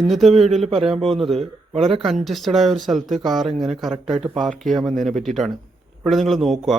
ഇന്നത്തെ വീഡിയോയിൽ പറയാൻ പോകുന്നത് വളരെ കൺജസ്റ്റഡ് ആയ ഒരു സ്ഥലത്ത് കാർ എങ്ങനെ കറക്റ്റായിട്ട് പാർക്ക് ചെയ്യാമെന്നതിനെ പറ്റിയിട്ടാണ്. ഇവിടെ നിങ്ങൾ നോക്കുക.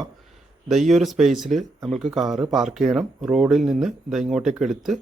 ദൈ ഒരു സ്പേസിൽ നമുക്ക് കാറ് പാർക്ക് ചെയ്യണം. റോഡിൽ നിന്ന് ദൈ ഇങ്ങോട്ടേക്ക് എടുത്ത്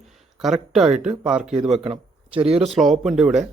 കറക്റ്റായിട്ട് പാർക്ക് ചെയ്ത് വെക്കണം. ചെറിയൊരു സ്ലോപ്പ് ഉണ്ട് ഇവിടെ.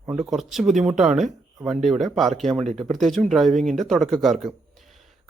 അതുകൊണ്ട് കുറച്ച് ബുദ്ധിമുട്ടാണ് വണ്ടി ഇവിടെ പാർക്ക് ചെയ്യാൻ വേണ്ടിയിട്ട്. പ്രത്യേകിച്ചും ഡ്രൈവിങ്ങിന്റെ തുടക്കക്കാർക്ക്.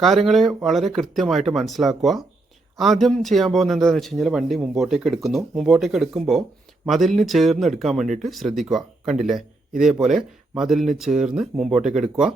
കാര്യങ്ങളെ വളരെ കൃത്യമായിട്ട് മനസ്സിലാക്കുക. ആദ്യം ചെയ്യാൻ പോകുന്നത് എന്താണെന്ന് വെച്ച് കഴിഞ്ഞാൽ വണ്ടി മുമ്പോട്ടേക്ക് എടുക്കുന്നു. മുമ്പോട്ടേക്ക് എടുക്കുമ്പോൾ മതിലിന് ചേർന്ന് എടുക്കാൻ വേണ്ടിയിട്ട് ശ്രദ്ധിക്കുക. കണ്ടില്ലേ? ഇതേപോലെ മതിലിന് ചേർന്ന് മുമ്പോട്ടേക്ക് എടുക്കുക.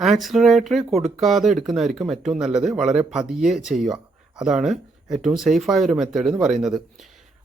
ആക്സിലറേറ്റർ കൊടുക്കാതെ എടുക്കുന്നതായിരിക്കും ഏറ്റവും നല്ലത്. വളരെ പതിയെ ചെയ്യുക. അതാണ് ഏറ്റവും സേഫായ ഒരു മെത്തേഡ് എന്ന് പറയുന്നത്.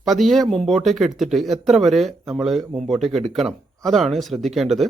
പതിയെ മുമ്പോട്ടേക്ക് എടുത്തിട്ട് എത്ര വരെ നമ്മൾ മുമ്പോട്ടേക്ക് എടുക്കണം? അതാണ് ശ്രദ്ധിക്കേണ്ടത്.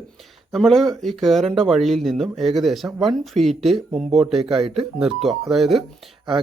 നമ്മൾ ഈ കയറേണ്ട വഴിയിൽ നിന്നും ഏകദേശം വൺ ഫീറ്റ് മുമ്പോട്ടേക്കായിട്ട് നിർത്തുക. അതായത്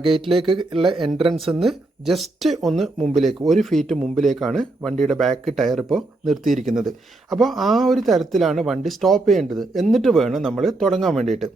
ഗേറ്റിലേക്ക് ഉള്ള എൻട്രൻസ് നിന്ന് ജസ്റ്റ് ഒന്ന് മുമ്പിലേക്ക് ഒരു ഫീറ്റ് മുമ്പിലേക്കാണ് വണ്ടിയുടെ ബാക്ക് ടയർ ഇപ്പോൾ നിർത്തിയിരിക്കുന്നത്. അപ്പോൾ ആ ഒരു തരത്തിലാണ് വണ്ടി സ്റ്റോപ്പ് ചെയ്യേണ്ടത്. എന്നിട്ട് വേണം നമ്മൾ തുടങ്ങാൻ വേണ്ടിയിട്ട്.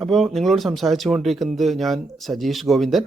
അപ്പോൾ നിങ്ങളോട് സംസാരിച്ചു കൊണ്ടിരിക്കുന്നത് ഞാൻ സജീഷ് ഗോവിന്ദൻ.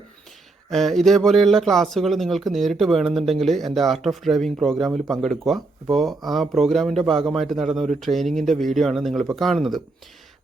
ഇതേപോലെയുള്ള ക്ലാസ്സുകൾ നിങ്ങൾക്ക് നേരിട്ട് വേണമെന്നുണ്ടെങ്കിൽ എന്റെ ആർട്ട് ഓഫ് ഡ്രൈവിംഗ് പ്രോഗ്രാമിൽ പങ്കെടുക്കുക. ഇപ്പോൾ ആ പ്രോഗ്രാമിന്റെ ഭാഗമായിട്ട് നടന്ന ഒരു ട്രെയിനിങ്ങിന്റെ വീഡിയോ ആണ് നിങ്ങളിപ്പോൾ കാണുന്നത്.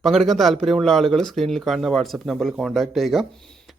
പങ്കെടുക്കാൻ താല്പര്യമുള്ള ആളുകൾ സ്ക്രീനിൽ കാണുന്ന വാട്സപ്പ് നമ്പറിൽ കോൺടാക്ട് ചെയ്യുക.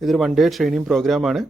ഇതൊരു വൺ ഡേ ട്രെയിനിങ് പ്രോഗ്രാമാണ്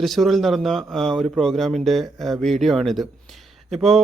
തൃശ്ശൂരിൽ നടന്ന ഒരു പ്രോഗ്രാമിന്റെ വീഡിയോ ആണിത്. ഇപ്പോൾ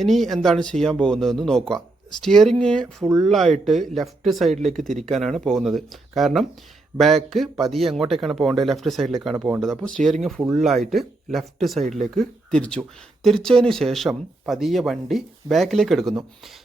ഇനി എന്താണ് ചെയ്യാൻ പോകുന്നതെന്ന് നോക്കുക. സ്റ്റിയറിങ് ഫുള്ളായിട്ട് ലെഫ്റ്റ് സൈഡിലേക്ക് തിരിക്കാനാണ് പോകുന്നത്. കാരണം ബാക്ക് പതിയെ എങ്ങോട്ടേക്കാണ് പോകേണ്ടത്? ലെഫ്റ്റ് സൈഡിലേക്കാണ് പോകേണ്ടത്. അപ്പോൾ സ്റ്റിയറിങ് ഫുള്ളായിട്ട് ലെഫ്റ്റ് സൈഡിലേക്ക് തിരിച്ചു. തിരിച്ചതിന് ശേഷം പതിയെ വണ്ടി ബാക്കിലേക്ക് എടുക്കുന്നു.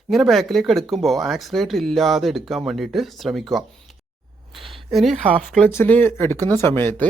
ഇങ്ങനെ ബാക്കിലേക്ക് എടുക്കുമ്പോൾ ആക്സിലേറ്റർ ഇല്ലാതെ എടുക്കാൻ വേണ്ടിയിട്ട് ശ്രമിക്കുക. ഇനി ഹാഫ് ക്ലച്ചിൽ എടുക്കുന്ന സമയത്ത്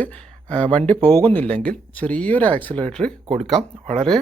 വണ്ടി പോകുന്നില്ലെങ്കിൽ ചെറിയൊരു ആക്സിലേറ്റർ കൊടുക്കാം. വളരെ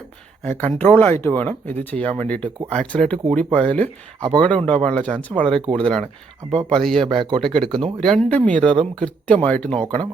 കൺട്രോളായിട്ട് വേണം ഇത് ചെയ്യാൻ വേണ്ടിയിട്ട്. ആക്സിലേറ്റർ കൂടിപ്പോയാൽ അപകടം ഉണ്ടാകാനുള്ള ചാൻസ് വളരെ കൂടുതലാണ്. അപ്പോൾ പതിയെ ബാക്കോട്ടേക്ക് എടുക്കുന്നു. രണ്ട് മിററും കൃത്യമായിട്ട് നോക്കണം.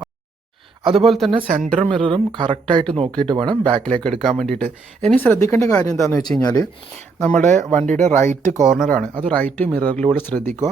അതുപോലെ തന്നെ സെന്റർ മിററും കറക്റ്റായിട്ട് നോക്കിയിട്ട് വേണം ബാക്കിലേക്ക് എടുക്കാൻ വേണ്ടിയിട്ട്. ഇനി ശ്രദ്ധിക്കേണ്ട കാര്യം എന്താണെന്ന് വെച്ച് കഴിഞ്ഞാൽ നമ്മുടെ വണ്ടിയുടെ റൈറ്റ് കോർണറാണ് അത് റൈറ്റ് മിററിലൂടെ ശ്രദ്ധിക്കുക.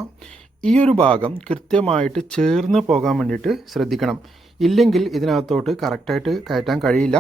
ഈ ഒരു ഭാഗം കൃത്യമായിട്ട് ചേർന്ന് പോകാൻ വേണ്ടിയിട്ട് ശ്രദ്ധിക്കണം. ഇല്ലെങ്കിൽ ഇതിനകത്തോട്ട് കറക്റ്റായിട്ട് കയറ്റാൻ കഴിയില്ല.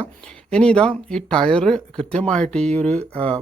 ഇനി ഇതാ ഈ ടയർ കൃത്യമായിട്ട് ഈ ഒരു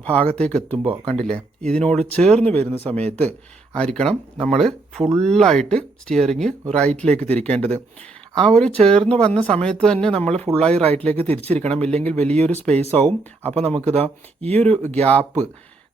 ഭാഗത്തേക്ക് എത്തുമ്പോൾ കണ്ടില്ലേ ഇതിനോട് ചേർന്ന് വരുന്ന സമയത്ത് ആയിരിക്കണം നമ്മൾ ഫുള്ളായിട്ട് സ്റ്റിയറിങ് റൈറ്റിലേക്ക് തിരിക്കേണ്ടത്. ആ ഒരു ചേർന്ന് വന്ന സമയത്ത് തന്നെ നമ്മൾ ഫുള്ളായി റൈറ്റിലേക്ക് തിരിച്ചിരിക്കണം. ഇല്ലെങ്കിൽ വലിയൊരു സ്പേസ് ആവും. അപ്പോൾ നമുക്കിതാ ഈ ഒരു ഗ്യാപ്പ്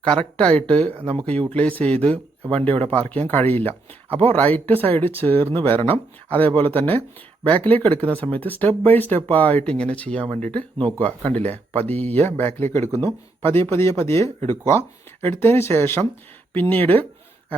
കറക്റ്റായിട്ട് നമുക്ക് യൂട്ടിലൈസ് ചെയ്ത് വണ്ടി അവിടെ പാർക്ക് ചെയ്യാൻ കഴിയില്ല. അപ്പോൾ റൈറ്റ് സൈഡ് ചേർന്ന് വരണം. അതേപോലെ തന്നെ ബാക്കിലേക്ക് എടുക്കുന്ന സമയത്ത് സ്റ്റെപ്പ് ബൈ സ്റ്റെപ്പ് ആയിട്ട് ഇങ്ങനെ ചെയ്യാൻ വേണ്ടിയിട്ട് നോക്കുക. കണ്ടില്ലേ? പതിയെ ബാക്കിലേക്ക് എടുക്കുന്നു. പതിയെ പതിയെ പതിയെ എടുക്കുക. എടുത്തതിന് ശേഷം പിന്നീട്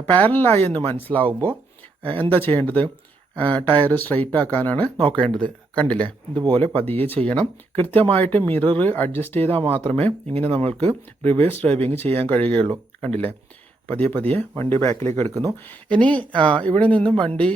പാരലായി എന്ന് മനസ്സിലാവുമ്പോൾ എന്താ ചെയ്യേണ്ടത്? ടയർ സ്ട്രൈറ്റ് ആക്കാനാണ് നോക്കേണ്ടത്. കണ്ടില്ലേ? ഇതുപോലെ പതിയെ ചെയ്യണം. കൃത്യമായിട്ട് മിറർ അഡ്ജസ്റ്റ് ചെയ്താൽ മാത്രമേ ഇങ്ങനെ നമ്മൾക്ക് റിവേഴ്സ് ഡ്രൈവിംഗ് ചെയ്യാൻ കഴിയുകയുള്ളൂ. കണ്ടില്ലേ? പതിയെ പതിയെ വണ്ടി ബാക്കിലേക്ക് എടുക്കുന്നു. ഇനി ഇവിടെ നിന്നും വണ്ടി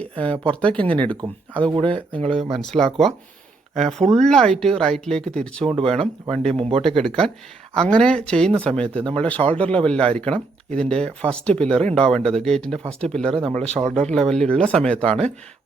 പുറത്തേക്ക് എങ്ങനെ എടുക്കും? അതുകൂടെ നിങ്ങൾ മനസ്സിലാക്കുക. ഫുള്ളായിട്ട് റൈറ്റിലേക്ക് തിരിച്ചുകൊണ്ട് വേണം വണ്ടി മുമ്പോട്ടേക്ക് എടുക്കാൻ. അങ്ങനെ ചെയ്യുന്ന സമയത്ത് നമ്മുടെ ഷോൾഡർ ലെവലിലായിരിക്കണം ഇതിന്റെ ഫസ്റ്റ് പില്ലർ ഉണ്ടാവേണ്ടത്. ഗേറ്റിന്റെ ഫസ്റ്റ് പില്ലർ നമ്മുടെ ഷോൾഡർ ലെവലിലുള്ള സമയത്താണ്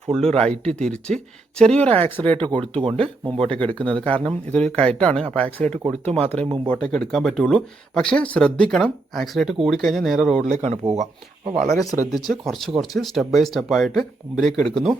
ഫുള്ള് റൈറ്റ് തിരിച്ച് ചെറിയൊരു ആക്സിലേറ്റർ കൊടുത്തുകൊണ്ട് മുമ്പോട്ടേക്ക് എടുക്കുന്നത്. കാരണം ഇതൊരു കയറ്റാണ്. അപ്പോൾ ആക്സിലേറ്റർ കൊടുത്ത് മാത്രമേ മുമ്പോട്ടേക്ക് എടുക്കാൻ പറ്റുള്ളൂ. പക്ഷേ ശ്രദ്ധിക്കണം. ആക്സിലേറ്റർ കൂടിക്കഴിഞ്ഞാൽ നേരെ റോഡിലേക്കാണ് പോവുക. അപ്പോൾ വളരെ ശ്രദ്ധിച്ച് കുറച്ച് കുറച്ച് സ്റ്റെപ്പ് ബൈ സ്റ്റെപ്പായിട്ട് മുമ്പിലേക്ക് എടുക്കുന്നു.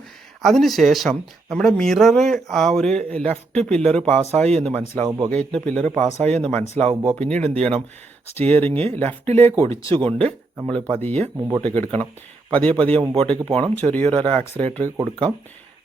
അതിനുശേഷം നമ്മുടെ മിറർ ആ ഒരു ലെഫ്റ്റ് പില്ലർ പാസ്സായി എന്ന് മനസ്സിലാവുമ്പോൾ ഗേറ്റിന്റെ പില്ലർ പാസ്സായി എന്ന് മനസ്സിലാവുമ്പോൾ പിന്നീട് എന്ത് ചെയ്യണം? സ്റ്റിയറിങ് ലെഫ്റ്റിലേക്ക് ഒടിച്ചുകൊണ്ട് നമ്മൾ പതിയെ മുമ്പോട്ടേക്ക് എടുക്കണം. പതിയെ പതിയെ മുമ്പോട്ടേക്ക് പോകണം. ചെറിയൊരു ആക്സിലേറ്റർ കൊടുക്കാം.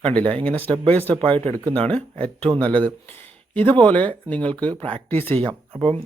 കണ്ടില്ല? ഇങ്ങനെ സ്റ്റെപ്പ് ബൈ സ്റ്റെപ്പ് ആയിട്ട് എടുക്കുന്നതാണ് ഏറ്റവും നല്ലത്. ഇതുപോലെ നിങ്ങൾക്ക് പ്രാക്ടീസ് ചെയ്യാം. അപ്പം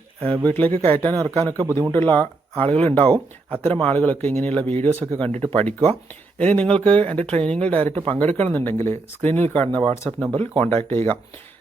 വീട്ടിലേക്ക് കയറ്റാനും ഇറക്കാനൊക്കെ ബുദ്ധിമുട്ടുള്ള ആളുകളുണ്ടാവും അത്തരം ആളുകളൊക്കെ ഇങ്ങനെയുള്ള വീഡിയോസൊക്കെ കണ്ടിട്ട് പഠിക്കുക. ഇനി നിങ്ങൾക്ക് എന്റെ ട്രെയിനിങ്ങിൽ ഡയറക്റ്റ് പങ്കെടുക്കണമെന്നുണ്ടെങ്കിൽ സ്ക്രീനിൽ കാണുന്ന വാട്സപ്പ് നമ്പറിൽ കോൺടാക്റ്റ് ചെയ്യുക.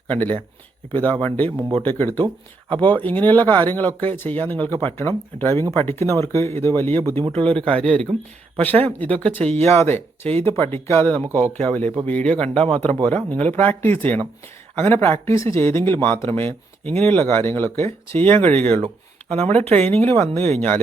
കണ്ടില്ലേ? ഇപ്പോൾ ഇതാ വണ്ടി മുമ്പോട്ടേക്ക് എടുത്തു. അപ്പോൾ ഇങ്ങനെയുള്ള കാര്യങ്ങളൊക്കെ ചെയ്യാൻ നിങ്ങൾക്ക് പറ്റണം. ഡ്രൈവിംഗ് പഠിക്കുന്നവർക്ക് ഇത് വലിയ ബുദ്ധിമുട്ടുള്ള ഒരു കാര്യമായിരിക്കും. പക്ഷേ ഇതൊക്കെ ചെയ്യാതെ ചെയ്ത് പഠിക്കാതെ നമുക്ക് ഓക്കെ ആവില്ല? ഇപ്പോൾ വീഡിയോ കണ്ടാൽ മാത്രം പോരാ. നിങ്ങൾ പ്രാക്ടീസ് ചെയ്യണം. അങ്ങനെ പ്രാക്ടീസ് ചെയ്തെങ്കിൽ മാത്രമേ ഇങ്ങനെയുള്ള കാര്യങ്ങളൊക്കെ ചെയ്യാൻ കഴിയുകയുള്ളൂ. നമ്മുടെ ട്രെയിനിങ്ങിൽ വന്നു കഴിഞ്ഞാൽ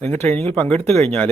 അല്ലെങ്കിൽ ട്രെയിനിങ്ങിൽ പങ്കെടുത്തു കഴിഞ്ഞാൽ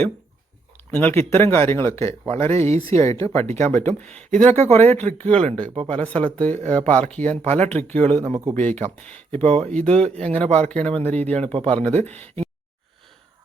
നിങ്ങൾക്ക് ഇത്തരം കാര്യങ്ങളൊക്കെ വളരെ ഈസി ആയിട്ട് പഠിക്കാൻ പറ്റും. ഇതിനൊക്കെ കുറേ ട്രിക്കുകളുണ്ട് ഇപ്പോൾ പല സ്ഥലത്ത് പാർക്ക് ചെയ്യാൻ പല ട്രിക്കുകൾ നമുക്ക് ഉപയോഗിക്കാം. ഇപ്പോൾ ഇത് എങ്ങനെ പാർക്ക് ചെയ്യണം എന്ന രീതിയാണ് ഇപ്പോൾ പറഞ്ഞത്.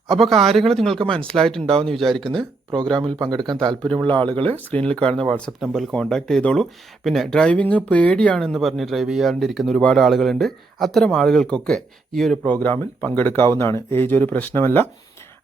അപ്പോൾ കാര്യങ്ങൾ നിങ്ങൾക്ക് മനസ്സിലായിട്ടുണ്ടാവും എന്ന് വിചാരിക്കുന്നു. പ്രോഗ്രാമിൽ പങ്കെടുക്കാൻ താല്പര്യമുള്ള ആളുകൾ സ്ക്രീനിൽ കാണുന്ന വാട്സപ്പ് നമ്പറിൽ കോൺടാക്ട് ചെയ്തോളൂ. പിന്നെ ഡ്രൈവിംഗ് പേടിയാണെന്ന് പറഞ്ഞ് ഡ്രൈവ് ചെയ്യാണ്ടിരിക്കുന്ന ഒരുപാട് ആളുകളുണ്ട്. അത്തരം ആളുകൾക്കൊക്കെ ഈ ഒരു പ്രോഗ്രാമിൽ പങ്കെടുക്കാവുന്നതാണ്. ഏജ് ഒരു പ്രശ്നമല്ല.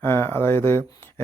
അതായത്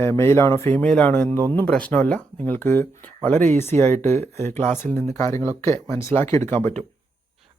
മെയിലാണോ ഫീമെയിലാണോ എന്നൊന്നും പ്രശ്നമല്ല. നിങ്ങൾക്ക് വളരെ ഈസി ആയിട്ട് ക്ലാസ്സിൽ നിന്ന് കാര്യങ്ങളൊക്കെ മനസ്സിലാക്കിയെടുക്കാൻ പറ്റും.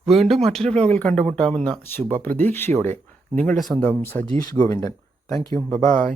വീണ്ടും മറ്റൊരു ബ്ലോഗിൽ കണ്ടുമുട്ടാമെന്ന ശുഭപ്രതീക്ഷയോടെ നിങ്ങളുടെ സ്വന്തം Sajeesh Govindan. Thank you. Bye.